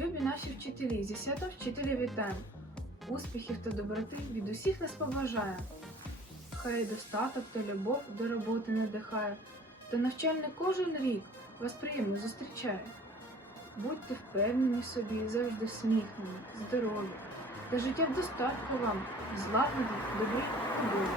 Любі наші вчителі, зі свято вчителя вітаємо. Успіхів та доброти від усіх нас побажає. Хай достаток та любов до роботи надихає, та навчальний кожен рік вас приємно зустрічає. Будьте впевнені собі, завжди сміхнені, здорові, та життя в достатку вам, злагоді, добрі і долі.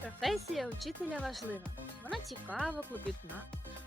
Професія учителя важлива. Вона цікава, клопітна.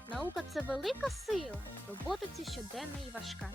Наука це велика сила, робота це щоденна і важка.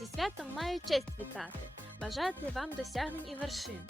Зі святом маю честь вітати, бажати вам досягнень і вершин.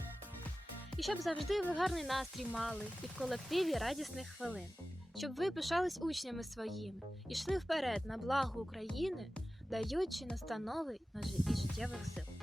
І щоб завжди ви гарний настрій мали і в колективі радісних хвилин, щоб ви пишались учнями своїми і йшли вперед на благо України, даючи настанови на і життєвих сил.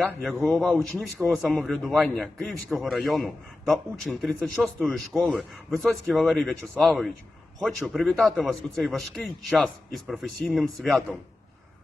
Я, як голова учнівського самоврядування Київського району та учень 36-ї школи Висоцький Валерій В'ячеславович, хочу привітати вас у цей важкий час із професійним святом.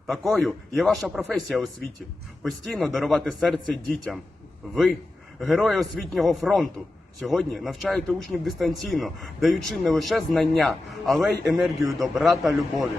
Такою є ваша професія у світі постійно дарувати серце дітям. Ви, герої освітнього фронту, сьогодні навчаєте учнів дистанційно, даючи не лише знання, але й енергію добра та любові.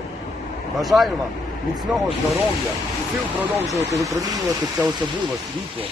Бажаю вам міцного здоров'я і сил продовжувати випромінювати це особливе світло,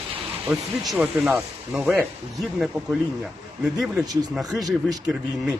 освічувати нас нове гідне покоління, не дивлячись на хижий вишкір війни.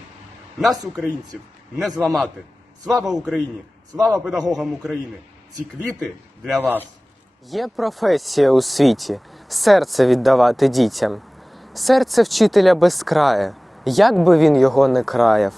Нас, українців, не зламати. Слава Україні! Слава педагогам України! Ці квіти для вас! Є професія у світі серце віддавати дітям. Серце вчителя безкрає, як би він його не краяв.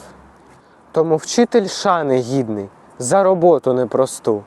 Тому вчитель шани гідний за роботу непросту.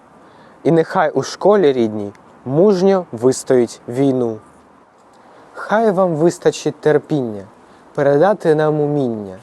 І нехай у школі рідній мужньо вистоїть війну. Хай вам вистачить терпіння передати нам уміння,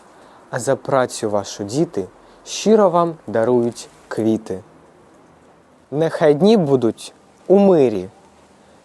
а за працю вашу діти щиро вам дарують квіти. Нехай дні будуть у мирі,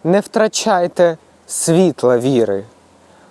не втрачайте світла віри.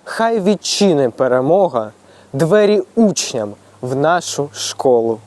Хай відчине перемога двері учням в нашу школу.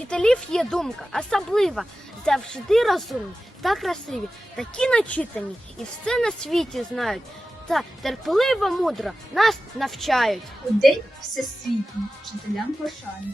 Вчителів є думка особлива, завжди розумні та красиві, такі начитані і все на світі знають, та терпеливо мудро нас навчають. У день всесвітній вчителям пошани.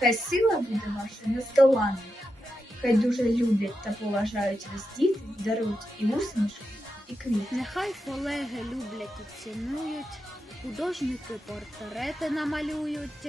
Хай сила буде ваша нездоланна. Хай дуже люблять та поважають вас діти, дарують і усмішки, і квіти. Нехай колеги люблять і цінують, художники портрети намалюють,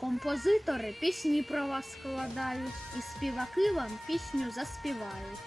композитори пісні про вас складають, і співаки вам пісню заспівають.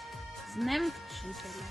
З Днем вчителя!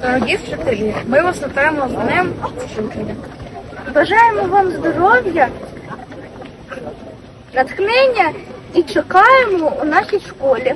Дорогі вчителі, ми вас вітаємо з Днем Вчителя. Бажаємо вам здоров'я, натхнення і чекаємо у нашій школі.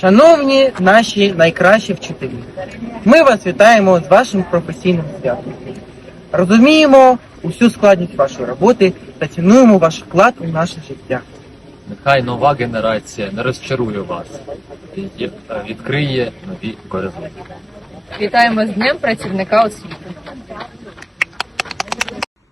Шановні наші найкращі вчителі, ми вас вітаємо з вашим професійним святом. Розуміємо усю складність вашої роботи та цінуємо ваш вклад у наше життя. Нехай нова генерація не розчарує вас і е, відкриє нові коридори. Вітаємо з Днем працівника освіти.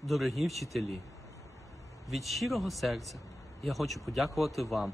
Дорогі вчителі, від щирого серця я хочу подякувати вам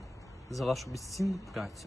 за вашу безцінну працю,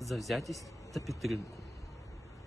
завзятість та підтримку.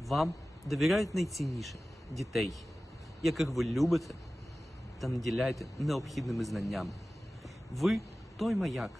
Вам довіряють найцінніше дітей, яких ви любите та наділяєте необхідними знаннями. Ви той маяк,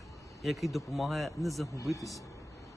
який допомагає не загубитися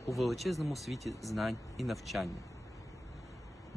у величезному світі знань і навчання.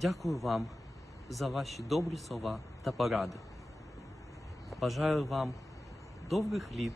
Дякую вам за ваші добрі слова та поради. Бажаю вам довгих літ,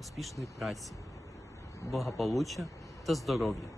успішної праці, благополуччя та здоров'я,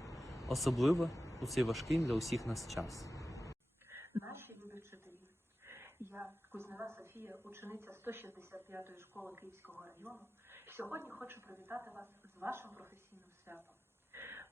особливо у цей важкий для усіх нас час. Наші любі вчителі. Я Кузьміна Софія, учениця 165-ї школи Київського району. Сьогодні хочу привітати вас з вашим професійним святом.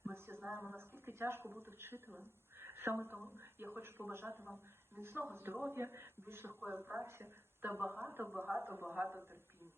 Ми всі знаємо, наскільки тяжко бути вчителем. Саме тому я хочу побажати вам міцного здоров'я, більш легкої праці та багато, багато, багато терпіння.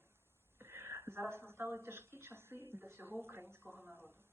Зараз настали тяжкі часи для всього українського народу.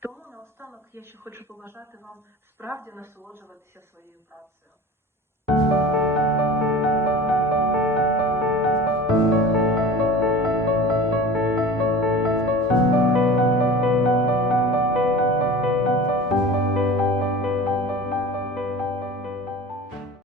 Тому наостанок я ще хочу побажати вам справді насолоджуватися своєю працею.